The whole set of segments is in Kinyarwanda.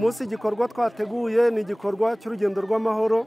umunsi igikorwa twateguye ni igikorwa cy'urugendo rw'amahoro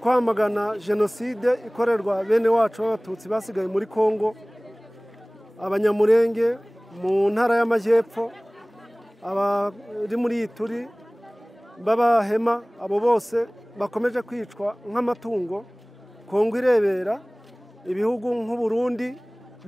twamagana jenoside ikorerwa bene wacu b'abatutsi basigaye muri congo abanyamurenge mu ntara y'amajyepfo abari muri iyi turi b'abahema abo bose bakomeje kwicwa nk'amatungo kongo irebera ibihugu nk'uburundi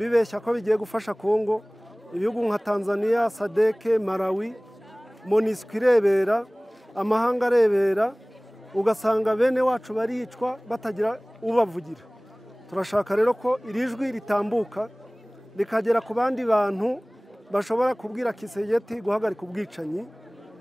bibeshya ko bigiye gufasha kongo ibihugu nka tanzania sadeke malawi monisiko irebera amahanga arebera ugasanga bene wacu baricwa batagira ubavugira. Turashaka rero ko iri jwi ritambuka rikagera ku bandi bantu bashobora kubwira kisegeti guhagarika ubwicanyi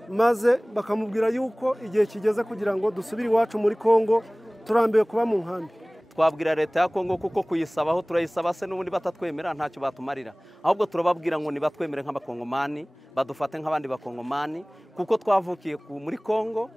maze bakamubwira yuko igihe kigeze kugira ngo dusubire iwacu muri congo turambiwe kuba mu nkambi. Twabwira leta ya kongo kuko kuyisabaho turayisaba se n'ubundi batatwemera ntacyo batumarira. Ahubwo turababwira ngo nibatwemere nk'abakongomani badufate nk'abandi bakongomani kuko twavukiye muri kongo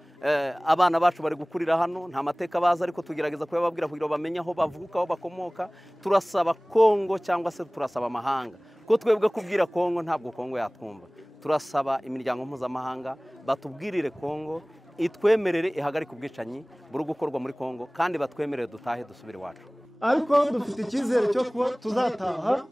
abana bacu bari gukurira hano nta mateka bazi ariko tugerageza kubababwira kugira ngo bamenye aho bavuka aho bakomoka. Turasaba kongo cyangwa se turasaba amahanga. Kuko twebwe kubwira kongo ntabwo kongo yatwumva. Turasaba imiryango mpuzamahanga batubwirire kongo itwemerere ihagarike ubwicanyi buri gukorwa muri congo kandi batwemerere dutahe dusubire iwacu. Ariko dufite icyizere cyo kuba tuzataha.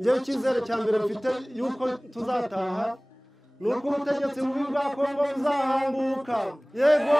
Ngewe icyizere cya mbere mfite yuko tuzataha ni uko ubutegetsi bubi bwa kongo buzahanguka. Yego!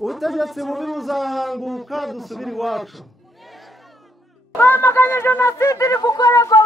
Ubutegetsi bubi buzahanguka dusubire iwacu. Twamaganye jenoside iri gukorerwa